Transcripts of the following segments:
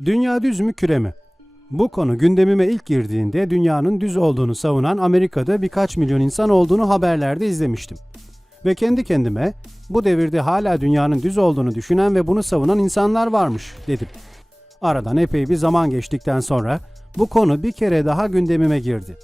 Dünya düz mü küre mi? Bu konu gündemime ilk girdiğinde dünyanın düz olduğunu savunan Amerika'da birkaç milyon insan olduğunu haberlerde izlemiştim. Ve kendi kendime bu devirde hala dünyanın düz olduğunu düşünen ve bunu savunan insanlar varmış dedim. Aradan epey bir zaman geçtikten sonra bu konu bir kere daha gündemime girdi.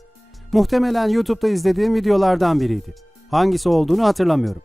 Muhtemelen YouTube'da izlediğim videolardan biriydi. Hangisi olduğunu hatırlamıyorum.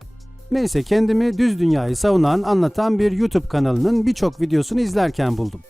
Neyse kendimi düz dünyayı savunan, anlatan bir YouTube kanalının birçok videosunu izlerken buldum.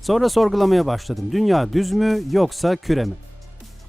Sonra sorgulamaya başladım. Dünya düz mü yoksa küre mi?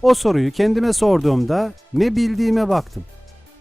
O soruyu kendime sorduğumda ne bildiğime baktım.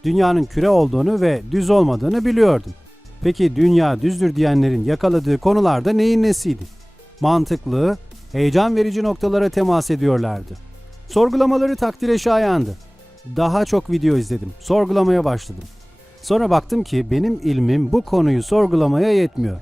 Dünyanın küre olduğunu ve düz olmadığını biliyordum. Peki dünya düzdür diyenlerin yakaladığı konularda neyin nesiydi? Mantıklı, heyecan verici noktalara temas ediyorlardı. Sorgulamaları takdire şayandı. Daha çok video izledim. Sorgulamaya başladım. Sonra baktım ki benim ilmim bu konuyu sorgulamaya yetmiyor.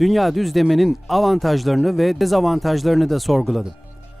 Dünya düz demenin avantajlarını ve dezavantajlarını da sorguladım.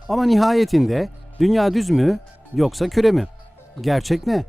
Ama nihayetinde dünya düz mü yoksa küre mi? Gerçek ne?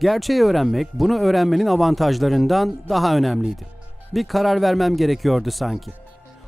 Gerçeği öğrenmek bunu öğrenmenin avantajlarından daha önemliydi. Bir karar vermem gerekiyordu sanki.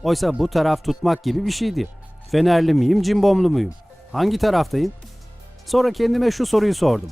Oysa bu taraf tutmak gibi bir şeydi. Fenerli miyim, cimbomlu muyum? Hangi taraftayım? Sonra kendime şu soruyu sordum.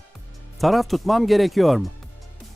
Taraf tutmam gerekiyor mu?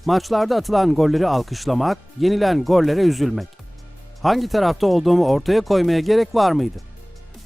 Maçlarda atılan golleri alkışlamak, yenilen gollere üzülmek. Hangi tarafta olduğumu ortaya koymaya gerek var mıydı?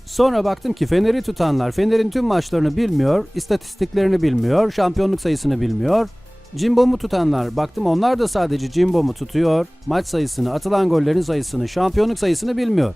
Sonra baktım ki Fener'i tutanlar Fener'in tüm maçlarını bilmiyor, istatistiklerini bilmiyor, şampiyonluk sayısını bilmiyor. Cimbom'u tutanlar baktım onlar da sadece Cimbom'u tutuyor, maç sayısını, atılan gollerin sayısını, şampiyonluk sayısını bilmiyor.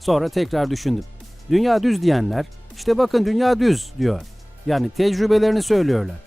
Sonra tekrar düşündüm. Dünya düz diyenler, işte bakın dünya düz diyor. Yani tecrübelerini söylüyorlar.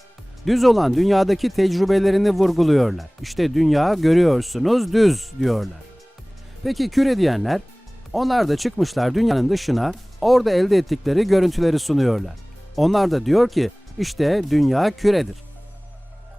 Düz olan dünyadaki tecrübelerini vurguluyorlar. İşte dünya görüyorsunuz düz diyorlar. Peki küre diyenler, onlar da çıkmışlar dünyanın dışına, orada elde ettikleri görüntüleri sunuyorlar. Onlar da diyor ki, işte dünya küredir.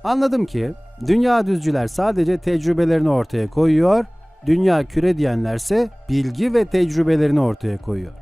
Anladım ki, dünya düzcüler sadece tecrübelerini ortaya koyuyor, dünya küre diyenlerse bilgi ve tecrübelerini ortaya koyuyor.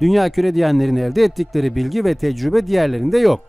Dünya küre diyenlerin elde ettikleri bilgi ve tecrübe diğerlerinde yok.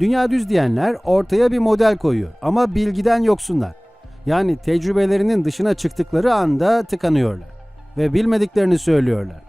Dünya düz diyenler ortaya bir model koyuyor ama bilgiden yoksunlar. Yani tecrübelerinin dışına çıktıkları anda tıkanıyorlar ve bilmediklerini söylüyorlar.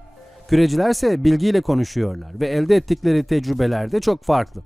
Kürecilerse bilgiyle konuşuyorlar ve elde ettikleri tecrübeler de çok farklı.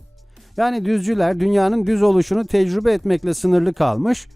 Yani düzcüler dünyanın düz oluşunu tecrübe etmekle sınırlı kalmış,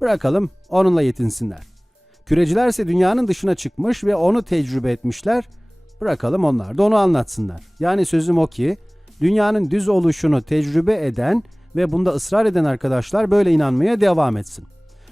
bırakalım onunla yetinsinler. Kürecilerse dünyanın dışına çıkmış ve onu tecrübe etmişler, bırakalım onlar da onu anlatsınlar. Yani sözüm o ki, dünyanın düz oluşunu tecrübe eden ve bunda ısrar eden arkadaşlar böyle inanmaya devam etsin.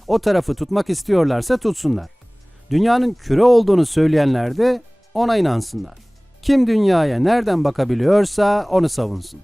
O tarafı tutmak istiyorlarsa tutsunlar. Dünyanın küre olduğunu söyleyenler de ona inansınlar. Kim dünyaya nereden bakabiliyorsa onu savunsun.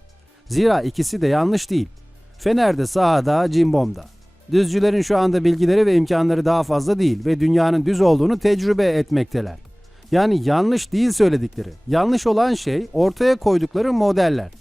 Zira ikisi de yanlış değil. Fener'de sahada, cimbomda. Düzcülerin şu anda bilgileri ve imkanları daha fazla değil ve dünyanın düz olduğunu tecrübe etmekteler. Yani yanlış değil söyledikleri. Yanlış olan şey ortaya koydukları modeller.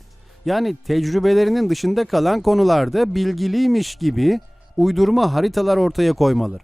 Yani tecrübelerinin dışında kalan konularda bilgiliymiş gibi uydurma haritalar ortaya koymaları.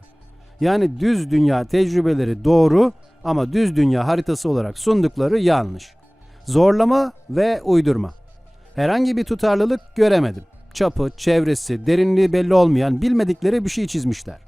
Yani düz dünya tecrübeleri doğru ama düz dünya haritası olarak sundukları yanlış. Zorlama ve uydurma. Herhangi bir tutarlılık göremedim. Çapı, çevresi, derinliği belli olmayan bilmedikleri bir şey çizmişler.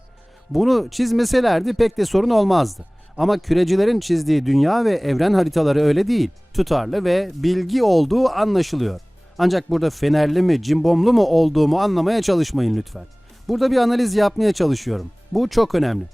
Bunu çizmeselerdi pek de sorun olmazdı. Ama kürecilerin çizdiği dünya ve evren haritaları öyle değil. Tutarlı ve bilgi olduğu anlaşılıyor. Ancak burada fenerli mi, cimbomlu mu olduğumu anlamaya çalışmayın lütfen. Burada bir analiz yapmaya çalışıyorum. Bu çok önemli.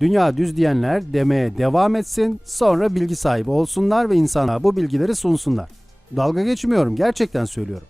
Dünya düz diyenler demeye devam etsin, sonra bilgi sahibi olsunlar ve insana bu bilgileri sunsunlar. Dalga geçmiyorum, gerçekten söylüyorum.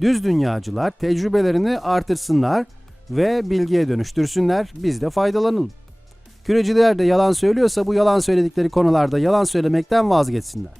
Düz dünyacılar tecrübelerini artırsınlar ve bilgiye dönüştürsünler, biz de faydalanalım. Küreciler de yalan söylüyorsa bu yalan söyledikleri konularda yalan söylemekten vazgeçsinler.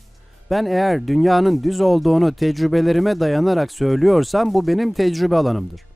Ben eğer dünyanın düz olduğunu tecrübelerime dayanarak söylüyorsam bu benim tecrübe alanımdır.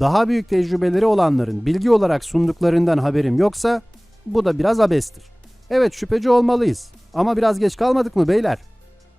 Daha büyük tecrübeleri olanların bilgi olarak sunduklarından haberim yoksa bu da biraz abestir. Evet şüpheci olmalıyız ama biraz geç kalmadık mı beyler?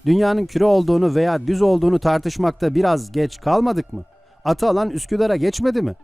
Dünyanın küre olduğunu veya düz olduğunu tartışmakta biraz geç kalmadık mı? Atı alan Üsküdar'a geçmedi mi?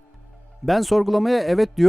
Ben sorgulamaya evet diyorum.